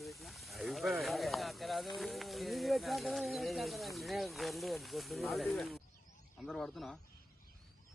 పెట్టినా అందరు పడుతున్నా?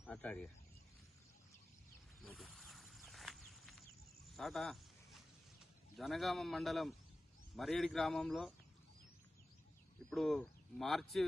మాట్లాడి. సాట జనగామ మండలం మరేడి గ్రామంలో ఇప్పుడు మార్చి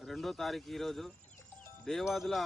రెండో తారీఖు ఈరోజు దేవాదుల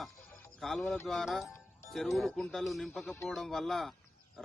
కాలువల ద్వారా చెరువులు కుంటలు నింపకపోవడం వల్ల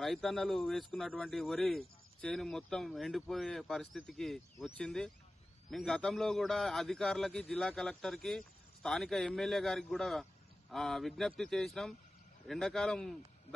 రైతన్నలు వేసుకున్నటువంటి వరి చేను మొత్తం ఎండిపోయే పరిస్థితికి వచ్చింది. మేము గతంలో కూడా అధికారులకి జిల్లా కలెక్టర్కి స్థానిక ఎమ్మెల్యే గారికి కూడా విజ్ఞప్తి చేసినాం. ఎండాకాలం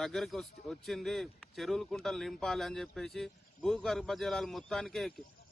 దగ్గరికి వచ్చింది. చెరువులు కుంటలు నింపాలి అని చెప్పేసి భూగర్భ జలాలు మొత్తానికే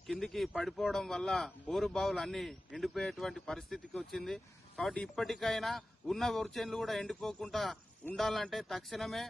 కిందికి పడిపోవడం వల్ల బోరు బావులు అన్ని ఎండిపోయేటువంటి పరిస్థితికి వచ్చింది. కాబట్టి ఇప్పటికైనా ఉన్న వరిచేన్లు కూడా ఎండిపోకుండా ఉండాలంటే తక్షణమే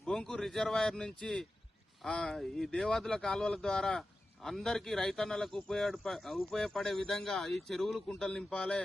బొంకు రిజర్వాయర్ నుంచి ఈ దేవాదుల కాలువల ద్వారా అందరికీ రైతన్నలకు ఉపయోగ ఉపయోగపడే విధంగా ఈ చెరువులు కుంటలు నింపాలి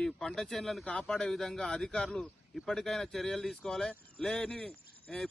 ఈ పంట చేనులను కాపాడే విధంగా అధికారులు ఇప్పటికైనా చర్యలు తీసుకోవాలి. లేని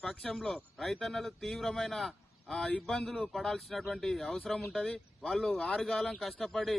పక్షంలో రైతన్నలు తీవ్రమైన ఇబ్బందులు పడాల్సినటువంటి అవసరం ఉంటుంది. వాళ్ళు ఆరుగాలం కష్టపడి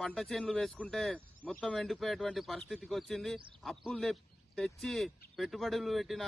పంట చేనులు వేసుకుంటే మొత్తం ఎండిపోయేటువంటి పరిస్థితికి వచ్చింది. అప్పులు తెచ్చి పెట్టుబడులు పెట్టిన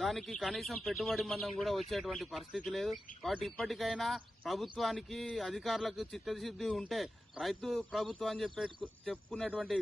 దానికి కనీసం పెట్టుబడి మందం కూడా వచ్చేటువంటి పరిస్థితి లేదు. కాబట్టి ఇప్పటికైనా ప్రభుత్వానికి అధికారులకు చిత్తశుద్ధి ఉంటే రైతు ప్రభుత్వం అని చెప్పి చెప్పుకునేటువంటి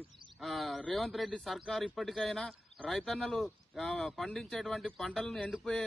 రేవంత్ రెడ్డి సర్కార్ ఇప్పటికైనా రైతన్నలు పండించేటువంటి పంటలను ఎండిపోయే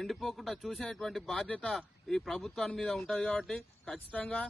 ఎండిపోకుండా చూసేటువంటి బాధ్యత ఈ ప్రభుత్వాన్ని మీద ఉంటుంది కాబట్టి ఖచ్చితంగా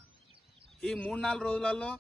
ఈ మూడు నాలుగు రోజులలో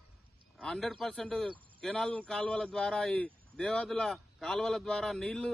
హండ్రెడ్ పర్సెంట్ కెనాల్ కాలువల ద్వారా ఈ దేవాదుల కాలువల ద్వారా నీళ్ళు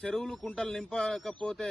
చెరువులు కుంటలు నింపకపోతే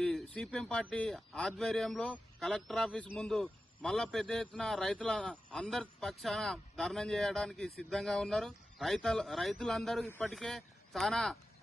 ఈ సిపిఎం పార్టీ ఆధ్వర్యంలో కలెక్టర్ ఆఫీస్ ముందు మళ్ళా పెద్ద ఎత్తున రైతుల అందరి పక్షాన ధర్నం చేయడానికి సిద్ధంగా ఉన్నారు. రైతులు రైతులందరూ ఇప్పటికే చాలా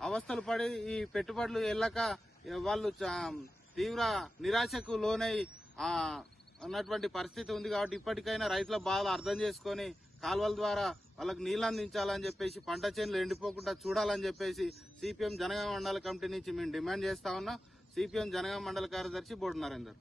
అవస్థలు పడి ఈ పెట్టుబడులు వెళ్ళక వాళ్ళు తీవ్ర నిరాశకు లోనై ఆ ఉన్నటువంటి పరిస్థితి ఉంది కాబట్టి ఇప్పటికైనా రైతుల బాధలు అర్థం చేసుకొని కాలువల ద్వారా వాళ్ళకి నీళ్ళు అందించాలని చెప్పేసి పంట చేనులు ఎండిపోకుండా చూడాలని చెప్పేసి సిపిఎం జనగామ మండల కమిటీ నుంచి మేము డిమాండ్ చేస్తా ఉన్నాం. సిపిఎం జనగామ మండల కార్యదర్శి బోర్డు నరేందర్.